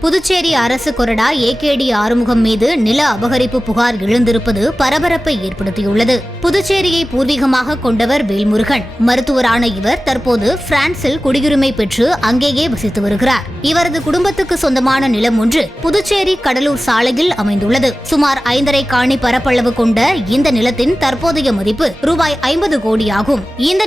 புதுச்சேரி அரசு கொறடா ஏகேடி ஆறுமுகம் மீது நில அபகரிப்பு புகார் எழுந்திருப்பது பரபரப்பை ஏற்படுத்தியுள்ளது. புதுச்சேரியை பூர்வீகமாக கொண்டவர் வேல்முருகன். மருத்துவரான இவர் தற்போது பிரான்சில் குடியுரிமை பெற்று அங்கேயே வசித்து வருகிறார். இவரது குடும்பத்துக்கு சொந்தமான நிலம் ஒன்று புதுச்சேரி கடலூர் சாலையில் அமைந்துள்ளது. சுமார் ஐந்தரை காணி பரப்பளவு கொண்ட இந்த நிலத்தின் தற்போதைய மதிப்பு ரூபாய் ஐம்பது கோடியாகும். இந்த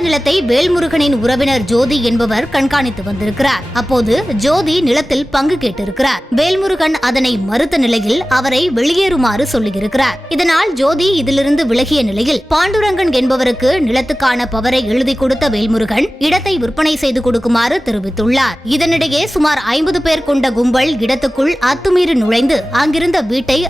நிலத்தை வேல்முருகனின் உறவினர் ஜோதி என்பவர் கண்காணித்து வந்திருக்கிறார். அப்போது ஜோதி நிலத்தில் பங்கு கேட்டிருக்கிறார். வேல்முருகன் அதனை மறுத்த நிலையில் அவரை வெளியேறுமாறு சொல்லியிருக்கிறார். இதனால் ஜோதி இதிலிருந்து விலகிய நிலையில் பாண்டுரங்கன் என்பவருக்கு நிலத்துக்கான பவரை எழுதி கொடுத்த வேல்முருகன் இடத்தை விற்பனை செய்து கொடுக்குமாறு தெரிவித்துள்ளார். இதனிடையே சுமார் ஐம்பது பேர் கொண்ட கும்பல் இடத்துக்குள் அத்துமீறி நுழைந்து அங்கிருந்த வீட்டை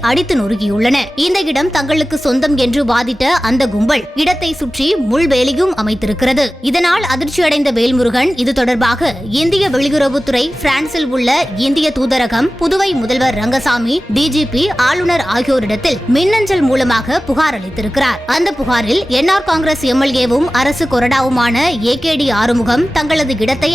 அடித்து நொறுக்கியுள்ளன. இந்த இடம் தங்களுக்கு சொந்தம் என்று வாதிட்ட அந்த கும்பல் இடத்தை சுற்றி முள்வேலியும் அமைத்திருக்கிறது. இதனால் அதிர்ச்சியடைந்த வேல்முருகன் இது தொடர்பாக இந்திய வெளியுறவுத்துறை பிரான்சில் உள்ள இந்திய தூதரகம் புதுவை முதல்வர் ரங்கசாமி டிஜிபி ஆளுநர் ஆகியோரிடத்தில் மின்னஞ்சல் மூலமாக புகார் அளித்திருக்கிறார். அந்த புகாரில் என்ஆர் காங்கிரஸ் எம்எல்ஏவும் அரசு கொறடாவுமான ஏகேடி ஆறுமுகம் தங்களது இடத்தை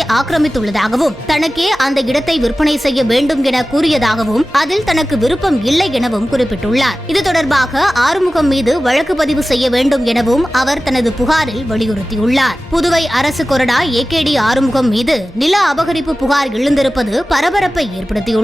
ஆக்கிரமித்துள்ளதாகவும் தனக்கே அந்த இடத்தை விற்பனை செய்ய வேண்டும் என கூறியதாகவும் அதில் தனக்கு விருப்பம் இல்லை எனவும் குறிப்பிட்டுள்ளார். இது தொடர்பாக ஆறுமுகம் மீது வழக்கு பதிவு செய்ய வேண்டும் எனவும் அவர் தனது புகாரில் வலியுறுத்தியுள்ளார். புதுவை அரசு கொறடா ஏகேடி ஆறுமுகம் மீது நில அபகரிப்பு புகார் எழுந்திருப்பது பரபரப்பை ஏற்படுத்தியுள்ளது.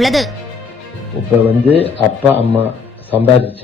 இப்போ வந்து அப்பா அம்மா சம்பாதிச்ச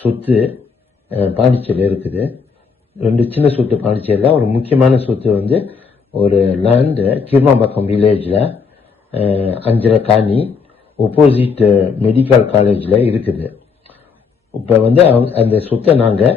சொத்து பாண்டிச்சேரியில் இருக்குது. ரெண்டு சின்ன சொத்து பாண்டிச்சேரியில். ஒரு முக்கியமான சொத்து வந்து ஒரு லேண்டு கிருமாம்பாக்கம் வில்லேஜில் அஞ்சரை காணி ஒப்போசிட் மெடிக்கல் காலேஜில் இருக்குது. இப்போ வந்து அவங்க அந்த சொத்தை நாங்கள்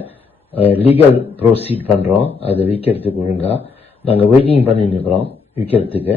லீகல் ப்ரொசீட் பண்ணுறோம் அதை விற்கிறதுக்கு ஒழுங்காக நாங்கள் வெயிட்டிங் பண்ணின்னு இருக்கிறோம் விற்கிறதுக்கு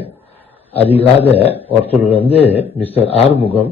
அது இல்லாத ஒருத்தர் வந்து மிஸ்டர் ஆறுமுகம்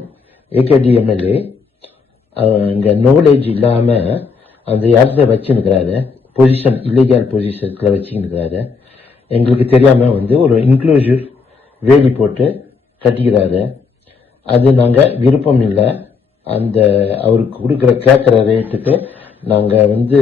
ஏகேடி எம்எல்ஏ இங்கே நாலேஜ் இல்லாமல் அந்த இடத்துல வச்சுன்னுக்கிறாரு பொசிஷன் இல்லீகல் பொசிஷனில் வச்சுருக்கிறாரு. எங்களுக்கு தெரியாமல் வந்து ஒரு இன்க்ளூசிவ் வேலி போட்டு கட்டிக்கிறாரு. அது நாங்கள் விருப்பம் இல்லை. அந்த அவருக்கு கொடுக்குற கேட்குற ரேட்டுக்கு நாங்கள் வந்து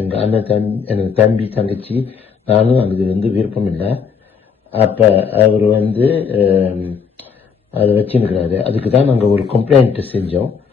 எங்கள் அண்ணன் தம்பி எனக்கு தம்பி தங்கச்சி நானும் அதுக்கு வந்து விருப்பம் இல்லை. அப்போ அவர் வந்து அதை வச்சுன்னுக்கிறாரு. அதுக்கு தான் நாங்கள் ஒரு கம்ப்ளைண்ட்டு செஞ்சோம்.